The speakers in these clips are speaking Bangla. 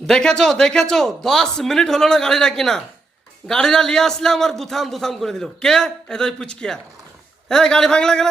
দেখেছ দেখেছ? দশ মিনিট হলো না গাড়িটা কিনা। গাড়িটা নিয়ে আসলাম আর দুথাম দুথাম করে দিল। কে? এ তো ওই পুচকিয়া। এই গাড়ি ভাঙলা কেন?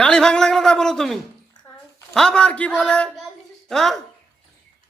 গাড়ি ভাঙলা কেন তা বলো তুমি? আবার কি বলে? হ্যাঁ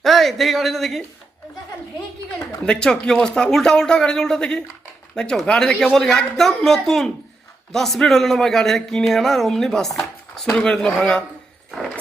এই, দেখি গাড়িটা দেখি। দেখছ কি অবস্থা? উল্টা উল্টা গাড়িটা উল্টা দেখি। দেখছ? গাড়িটা কেবল একদম নতুন। দশ মিনিট হলো না আমার গাড়ি কিনে আনা আর অমনি বাস শুরু করে দিল ভাঙা।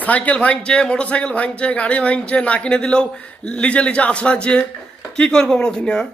সাইকেল ভাঙছে মোটর সাইকেল ভাঙছে গাড়ি ভাঙছে না কিনে দিলেও লিজে লিজে আছড়াচ্ছে কি করব বলো তুমি হ্যাঁ?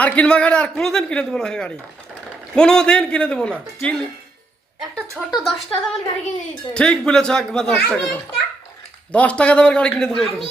আর কিনবা গাড়ি আর কোনোদিন কিনে দেবো না গাড়ি। কোনোদিন কিনে দেবো না। কিন একটা ছোট দশ টাকা দামের গাড়ি কিনে দিতে ঠিক বলেছ একবার দশ টাকা দাম দশ টাকা দামের গাড়ি কিনে দেবো তুমি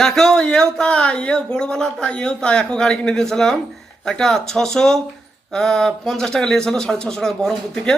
এখন এও তাই এও বড়োবেলা তাই এও তাই। এখন গাড়ি কিনে দিয়েছিলাম। একটা ছশো পঞ্চাশ টাকা নিয়েছিল সাড়ে ছশো টাকা বহরমপুর থেকে।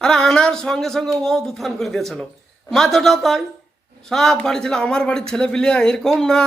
আর আনার সঙ্গে সঙ্গে ও দুথান করে দিয়েছিল। মাথাটাও তাই। সব বাড়ি ছিল আমার বাড়ির ছেলে পিলে এরকম না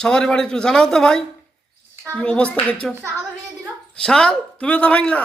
সবার বাড়ি একটু জানাও তো ভাই। কি অবস্থা দেখছ? শাল তুমিও তো ভাঙলা?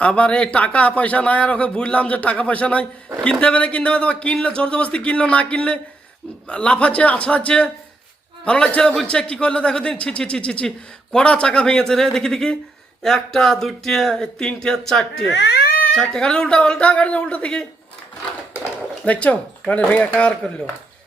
আবার এই টাকা পয়সা নাই আর ওকে বুঝলাম যে টাকা পয়সা নাই। কিনতে হবে না কিনতে হবে তোমার কিনলে জবরদস্তি কিনলো না কিনলে লাফাচ্ছে আছড়াচ্ছে। ভালো লাগছে না বলছে কি করল দেখো দিন ছি ছি ছি ছি ছি। কড়া চাকা ভেঙেছে রে দেখি দেখি। একটা দুইটে এই তিনটে চারটে। চারটে গাড়ির উল্টা উল্টা গাড়ির উল্টা দেখি দেখছ গাড়ি ভেঙে কার করল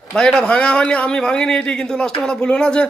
ভাই এটা ভাঙা হয়নি আমি ভাঙিনি এটি কিন্তু লাস্টবেলা বলল না যে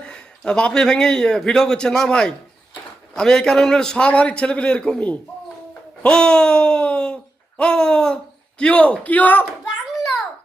বাপে ভেঙেই ভিডিও করছে না ভাই আমি এই কারণে সব বাড়ির ছেলেপেলে এরকমই ও ও কি ও কি ও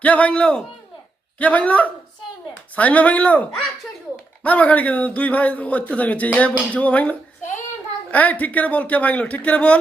কে ভাঙলো কে ভাঙলো সাইমে ভাঙলো মামা গাড়ি কেন দুই ভাই অত্যাচার করছে ইয়ে বলছে ও ভাঙলো এই ঠিক করে বল কে ভাঙলো ঠিক করে বল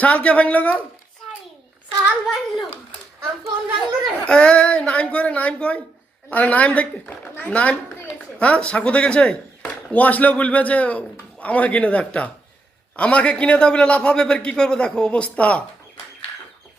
শাল কে ভাঙলো গো? সাল ভাঙলো। আমি ফোন ভাঙলো রে এই নাইম নাইম কই? আরে নাইম দেখ নাইম হ্যাঁ সাকু দেখেছে ও আসলেও বলবে যে আমাকে কিনে দে একটা। আমাকে কিনে দাও বলে লাফাবে এবার কী করবে দেখো অবস্থা।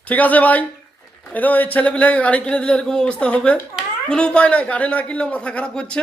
ঠিক আছে ভাই? এই তো এই ছেলেপিলে গাড়ি কিনে দিলে এরকম অবস্থা হবে। কোনো উপায় নাই গাড়ি না কিনলেও মাথা খারাপ করছে।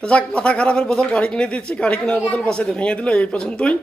তো যাক মাথা খারাপের বদল গাড়ি কিনে দিচ্ছি গাড়ি কেনার বদল বসে ভেঙে দিল এই পর্যন্তই।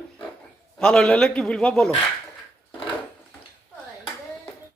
ভালো লাগলে কি বলবা বলো?